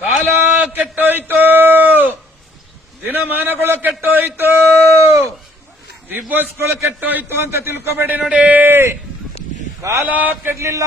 ಕಾಲ ಕೆಟ್ಟೋಯ್ತು. ದಿನಮಾನಗಳು ಕೆಟ್ಟೋಯ್ತು. ದಿಬ್ಬಸ್ಗಳು ಕೆಟ್ಟೋಯ್ತು ಅಂತ ತಿಳ್ಕೊಬೇಡಿ ನೋಡಿ. ಕಾಲ ಕೆಡ್ಲಿಲ್ಲ.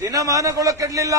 ದಿನಮಾನಗಳು ಕೆಡ್ಲಿಲ್ಲ.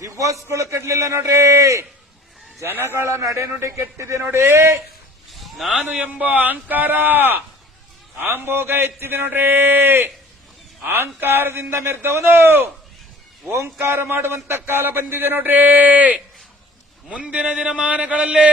ದಿವಸಗಳು ಕೆಡ್ಲಿಲ್ಲ ನೋಡ್ರಿ. ಜನಗಳ ನಡೆನುಡಿ ಕೆಟ್ಟಿದೆ ನೋಡಿ. ನಾನು ಎಂಬ ಅಹಂಕಾರ ಆಂಬೋಗ ಎತ್ತಿದೆ ನೋಡ್ರಿ. ಅಹಂಕಾರದಿಂದ ಮೆರೆದವನು ಓಂಕಾರ ಮಾಡುವಂತ ಕಾಲ ಬಂದಿದೆ ನೋಡ್ರಿ. ಮುಂದಿನ ದಿನಮಾನಗಳಲ್ಲಿ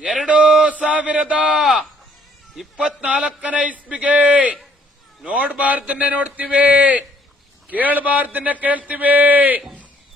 ಎರಡು ಸಾವಿರದ ಇಪ್ಪತ್ನಾಲ್ಕನೇ ಇಸ್ವಿಗೆ ನೋಡಬಾರ್ದನ್ನೇ ನೋಡ್ತೀವಿ, ಕೇಳಬಾರ್ದನ್ನೇ ಕೇಳ್ತೀವಿ,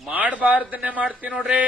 ಮಾಡಬಾರ್ದನ್ನೇ ಮಾಡ್ತೀವಿ ನೋಡ್ರಿ.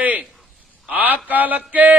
ಆ ಕಾಲಕ್ಕೆ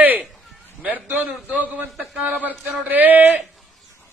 ಮೆರ್ದು ನುರ್ದೋಗುವಂತ ಕಾಲ ಬರುತ್ತೆ ನೋಡ್ರಿ.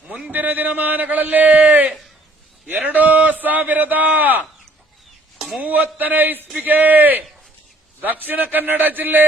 ಮುಂದಿನ ದಿನಮಾನಗಳಲ್ಲಿ ಎರಡು ಸಾವಿರದ ಮೂವತ್ತನೇ ಇಸ್ವಿಗೆ ದಕ್ಷಿಣ ಕನ್ನಡ ಜಿಲ್ಲೆ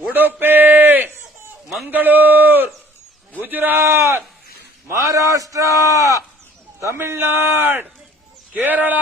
ಉಡುಪಿ, ಮಂಗಳೂರು, ಗುಜರಾತ್, ಮಹಾರಾಷ್ಟ್ರ, ತಮಿಳುನಾಡು, ಕೇರಳ,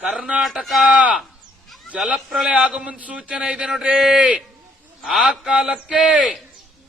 ಕರ್ನಾಟಕ. ಜಲಪ್ರಳಯ ಆಗೋ ಮುನ್ಸೂಚನೆ ಇದೆ ನೋಡ್ರಿ. ಆ ಕಾಲಕ್ಕೆ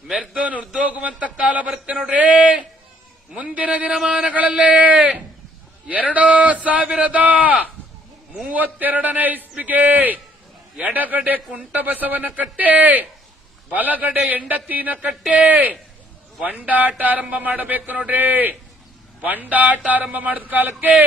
ಮೆರ್ದು ನುರ್ದೋಗುವಂತ ಕಾಲ ಬರುತ್ತೆ ನೋಡ್ರಿ. ಮುಂದಿನ ದಿನಮಾನಗಳಲ್ಲಿ ಎರಡು ಸಾವಿರದ ಮೂವತ್ತೆರಡನೇ ಇಸ್ವಿಗೆ ಎಡಗಡೆ ಕುಂಟಬಸವನ ಕಟ್ಟೆ, ಬಲಗಡೆ ಎಂಡತೀನ ಕಟ್ಟೆ. ಬಂಡಾಟ ಆರಂಭ ಮಾಡಬೇಕು ನೋಡ್ರಿ. ಬಂಡಾಟ ಆರಂಭ ಮಾಡಿದ ಕಾಲಕ್ಕೆ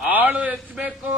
ಆಳು ಹೆಚ್ಚಬೇಕು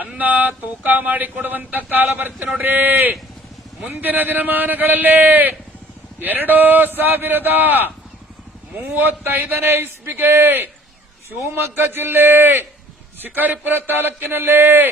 ಅನ್ನ ತೂಕ ಮಾಡಿ ಕೊಡುವಂತ ಕಾಲ ಬರುತ್ತೆ ನೋಡ್ರಿ. ಮುಂದಿನ ದಿನಮಾನಗಳಲ್ಲಿ ಎರಡು ಸಾವಿರದ ಮೂವತ್ತೈದನೇ ಇಸ್ವಿಗೆ ಶಿವಮೊಗ್ಗ ಜಿಲ್ಲೆ ಶಿಕಾರಿಪುರ ತಾಲೂಕಿನಲ್ಲಿ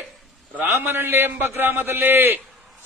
ರಾಮನಹಳ್ಳಿ ಎಂಬ ಗ್ರಾಮದಲ್ಲಿ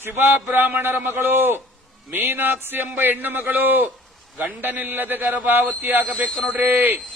ಶಿವ ಬ್ರಾಹ್ಮಣರ ಮಗಳು, ಮೀನಾಕ್ಷಿ ಎಂಬ ಹೆಣ್ಣು ಮಗಳು ಗಂಡನಿಲ್ಲದೆ ಗರ್ಭಾವತಿಯಾಗಬೇಕು ನೋಡ್ರಿ.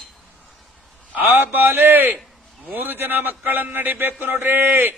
ಆ ಬಾಲೆ ಮೂರು ಜನ ಮಕ್ಕಳನ್ನ ನಡಿಬೇಕು ನೋಡ್ರಿ.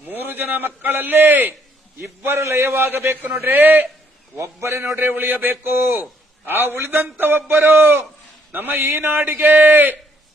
ಮೂರು ಜನ ಮಕ್ಕಳಲ್ಲಿ ಇಬ್ಬರು ಲಯವಾಗಬೇಕು ನೋಡ್ರಿ. ಒಬ್ಬರೇ ನೋಡ್ರಿ ಉಳಿಯಬೇಕು. ಆ ಉಳಿದಂತ ಒಬ್ಬರು ನಮ್ಮ ಈ ನಾಡಿಗೆ,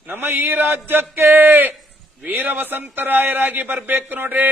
ನಮ್ಮ ಈ ರಾಜ್ಯಕ್ಕೆ ವೀರ ವಸಂತರಾಯರಾಗಿ ಬರ್ಬೇಕು ನೋಡ್ರಿ.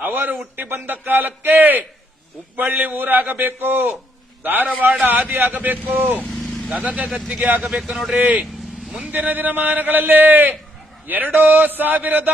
ಅವರು ಹುಟ್ಟಿ ಬಂದ ಕಾಲಕ್ಕೆ ಹುಬ್ಬಳ್ಳಿ ಊರಾಗಬೇಕು, ಧಾರವಾಡ ಆದಿ ಆಗಬೇಕು, ಗದಗ ಗದ್ದಿಗೆ ಆಗಬೇಕು ನೋಡ್ರಿ. ಮುಂದಿನ ದಿನಮಾನಗಳಲ್ಲಿ ಎರಡು ಸಾವಿರದ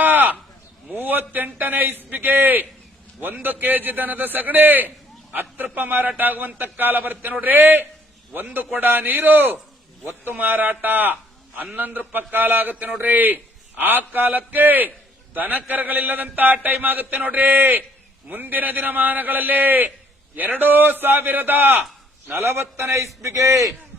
ಮೂವತ್ತೆಂಟನೇ ಇಸ್ವಿಗೆ ಒಂದು ಕೆಜಿ ದನದ ಸಗಣಿ ಹತ್ತು ರೂಪಾಯಿ ಮಾರಾಟ ಆಗುವಂತ ಕಾಲ ಬರುತ್ತೆ ನೋಡ್ರಿ. ಒಂದು ಕೊಡ ನೀರು, ಒತ್ತು ಮಾರಾಟ, ಹನ್ನೊಂದು ರೂಪಾಯಿ ಕಾಲ ಆಗುತ್ತೆ ನೋಡ್ರಿ. ಆ ಕಾಲಕ್ಕೆ ದನಕರಗಳಿಲ್ಲದಂತ ಟೈಮ್ ಆಗುತ್ತೆ ನೋಡ್ರಿ. ಮುಂದಿನ ದಿನಮಾನಗಳಲ್ಲಿ ಎರಡು ಸಾವಿರದ ನಲವತ್ತನೇ ಇಸ್ವಿಗೆ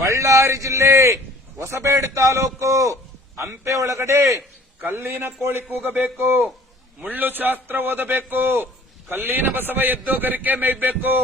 ಬಳ್ಳಾರಿ ಜಿಲ್ಲೆ ಹೊಸಬೇಡು ತಾಲೂಕು ಹಂಪೆ ಒಳಗಡೆ ಕಲ್ಲಿನ ಕೋಳಿ ಕೂಗಬೇಕು, ಮುಳ್ಳು ಶಾಸ್ತ್ರ ಓದಬೇಕು, ಕಲ್ಲಿನ ಬಸವ ಎದ್ದು ಗರಿಕೆ ಮೇಯ್ಬೇಕು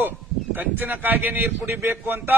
ಕಂಚಿನ ಕಾಗೆ ನೀರು ಕುಡಿಬೇಕು ಅಂತ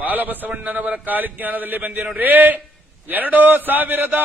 ಬಾಲಬಸವಣ್ಣನವರ ಕಾಲಿಜ್ಞಾನದಲ್ಲಿ ಬಂದಿ ನೋಡ್ರಿ. ಎರಡು ಸಾವಿರದ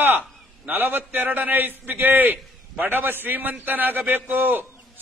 ನಲವತ್ತೆರಡನೇ ಇಸ್ವಿಗೆ ಬಡವ ಶ್ರೀಮಂತನಾಗಬೇಕು.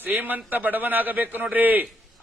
ಶ್ರೀಮಂತ ಬಡವನಾಗಬೇಕು ನೋಡ್ರಿ.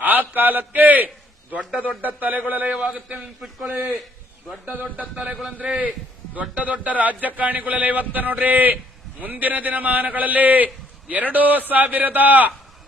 ಆ ಕಾಲಕ್ಕೆ ದೊಡ್ಡ ದೊಡ್ಡ ತಲೆಗಳ ಲಯವಾಗುತ್ತೆ ನೆನ್ಪಿಟ್ಕೊಳ್ಳಿ. ದೊಡ್ಡ ದೊಡ್ಡ ತಲೆಗಳಂದ್ರೆ ದೊಡ್ಡ ದೊಡ್ಡ ರಾಜಕಾರಣಿಗಳ ಲಯವಾಗ್ತಾ ನೋಡ್ರಿ. ಮುಂದಿನ ದಿನಮಾನಗಳಲ್ಲಿ ಎರಡು ಸಾವಿರದ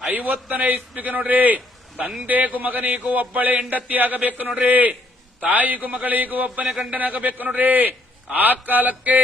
ಐವತ್ತನೇ ಇಸ್ವಿಗೆ ನೋಡ್ರಿ. ತಂದೆಗೂ ಮಗನಿಗೂ ಒಬ್ಬಳೆ ಹೆಂಡತಿ ಆಗಬೇಕು ನೋಡ್ರಿ. ತಾಯಿಗೂ ಮಗಳಿಗೂ ಒಬ್ಬನೇ ಗಂಡನಾಗಬೇಕು ನೋಡ್ರಿ. ಆ ಕಾಲಕ್ಕೆ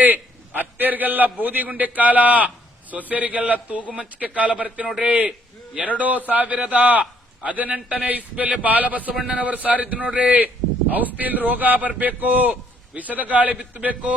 ಅತ್ತೆರಿಗೆಲ್ಲ ಬೂದಿಗುಂಡೆ ಕಾಲ, ಸೊಸೆರಿಗೆಲ್ಲ ತೂಗು ಮಂಚಿಕೆ ಕಾಲ ಬರುತ್ತೆ ನೋಡ್ರಿ. ಎರಡು ಸಾವಿರದ ಹದಿನೆಂಟನೇ ಇಸ್ವಿಯಲ್ಲಿ ಬಾಲಬಸವಣ್ಣನವರು ಸಾರಿದ್ರು ನೋಡ್ರಿ. ಔಷಧಿಯಲ್ಲಿ ರೋಗ ಬರಬೇಕು, ವಿಷದ ಗಾಳಿ ಬಿತ್ತಬೇಕು,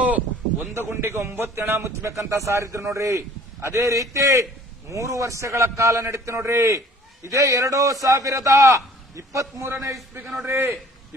ಒಂದು ಗುಂಡಿಗೆ ಒಂಬತ್ತು ಹೆಣ ಮುಚ್ಚಬೇಕಂತ ಸಾರಿದ್ರು ನೋಡ್ರಿ. ಅದೇ ರೀತಿ ಮೂರು ವರ್ಷಗಳ ಕಾಲ ನಡೀತು ನೋಡ್ರಿ. ಇದೇ ಎರಡು ಸಾವಿರದ ಇಪ್ಪತ್ತ್ ಮೂರನೇ ಇಸ್ಪಿಗೆ ನೋಡ್ರಿ.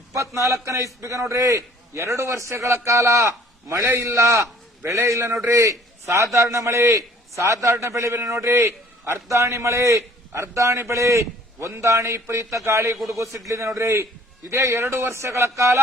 ಇಪ್ಪತ್ನಾಲ್ಕನೇ ಇಸ್ಬಿಗೆ ನೋಡ್ರಿ. ಎರಡು ವರ್ಷಗಳ ಕಾಲ ಮಳೆ ಇಲ್ಲ ಬೆಳೆ ಇಲ್ಲ ನೋಡ್ರಿ. ಸಾಧಾರಣ ಮಳೆ, ಸಾಧಾರಣ ಬೆಳೆ ನೋಡ್ರಿ. ಅರ್ಧಾಣಿ ಮಳೆ, ಅರ್ಧಾಣಿ ಬೆಳೆ ಒಂದಾಣಿ ವಿಪರೀತ ಗಾಳಿ ಗುಡುಗು ಸಿಡ್ಲಿದೆ ನೋಡ್ರಿ. ಇದೇ ಎರಡು ವರ್ಷಗಳ ಕಾಲ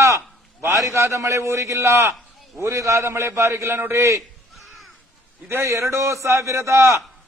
ಬಾರಿಗಾದ ಮಳೆ ಊರಿಗಿಲ್ಲ. ಊರಿಗಾದ ಮಳೆ ಬಾರಿಗಿಲ್ಲ ನೋಡ್ರಿ. ಇದೇ ಎರಡು ಸಾವಿರದ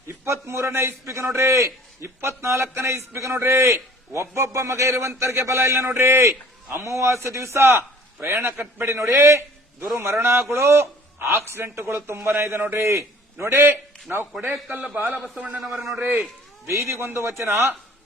ಇಪ್ಪತ್ತ್ ಮೂರನೇ ಇಸ್ಪಿಗೆ ನೋಡ್ರಿ. ಇಪ್ಪತ್ನಾಲ್ಕನೇ ಇಸ್ಪಿಗೆ ನೋಡ್ರಿ. ಒಬ್ಬೊಬ್ಬ ಮಗ ಇರುವಂತರಿಗೆ ಬಲ ಇಲ್ಲ ನೋಡ್ರಿ. ಅಮಾವಾಸ್ಯ ದಿವಸ ಪ್ರಯಾಣ ಕಟ್ಬೇಡಿ ನೋಡಿ. ದುರ್ಮರಣಗಳು ಆಕ್ಸಿಡೆಂಟ್ಗಳು ತುಂಬಾನೇ ಇದೆ ನೋಡ್ರಿ. ನೋಡಿ, ನಾವು ಕೊಡೇಕಲ್ಲ ಬಾಲಬಸವಣ್ಣನವರ ನೋಡ್ರಿ. ಬೀದಿಗೊಂದು ವಚನ,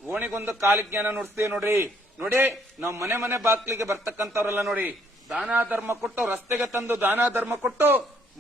ಓಣಿಗೊಂದು ಕಾಲಿಜ್ಞಾನ ನುಡಿಸ್ತೀವಿ ನೋಡ್ರಿ. ನೋಡಿ, ನಾವ್ ಮನೆ ಮನೆ ಬಾಕ್ಲಿಗೆ ಬರ್ತಕ್ಕಂಥವ್ರಲ್ಲ ನೋಡಿ. ದಾನ ಧರ್ಮ ಕೊಟ್ಟು ರಸ್ತೆಗೆ ತಂದು ದಾನ ಧರ್ಮ ಕೊಟ್ಟು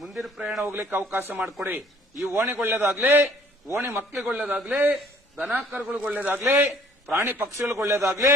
ಮುಂದಿನ ಪ್ರಯಾಣ ಹೋಗ್ಲಿಕ್ಕೆ ಅವಕಾಶ ಮಾಡಿಕೊಡಿ. ಈ ಓಣಿಗೆ ಒಳ್ಳೇದಾಗ್ಲಿ ಓಣಿ ಮಕ್ಳಿಗೆ ಒಳ್ಳೇದಾಗ್ಲಿ ಒಳ್ಳೇದಾಗ್ಲಿ ಪ್ರಾಣಿ ಪಕ್ಷಿಗಳಿಗೆ ಒಳ್ಳೇದಾಗ್ಲಿ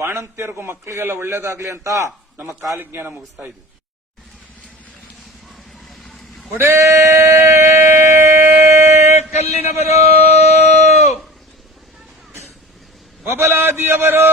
ಬಾಣಂತಿಯರಿಗೂ ಮಕ್ಕಳಿಗೆಲ್ಲ ಒಳ್ಳೇದಾಗ್ಲಿ ಅಂತ ನಮ್ಮ ಕಾಲಿಜ್ಞಾನ ಮುಗಿಸ್ತಾ ಇದ್ವಿ. ಕೊಡೇ ಕಲ್ಲಿನವರು ಬಬಲಾದಿಯವರು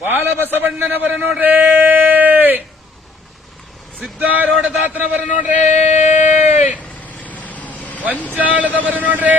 ಬಾಲಬಸವಣ್ಣನವರು ನೋಡ್ರಿ ಸಿದ್ದಾರೋಡದಾತನವರು ನೋಡ್ರಿ ಪಂಚಾಳದವರು ನೋಡ್ರಿ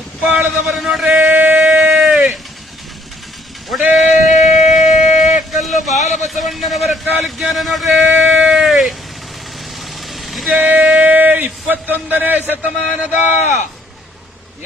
ಉಪ್ಪಾಳದವರು ನೋಡ್ರಿ. ಒಡೇ ಕಲ್ಲು ಬಾಲಬಸವಣ್ಣನವರ ಕಾಲಿಜ್ಞಾನ ನೋಡ್ರಿ ಇದೇ ಇಪ್ಪತ್ತೊಂದನೇ ಶತಮಾನದ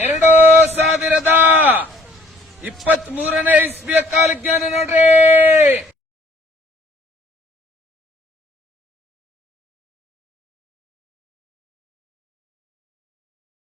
ಎರಡು ಸಾವಿರದ ಇಪ್ಪತ್ಮೂರನೇ ಇಸ್ವಿಯ ಕಾಲಜ್ಞಾನ ನೋಡ್ರಿ.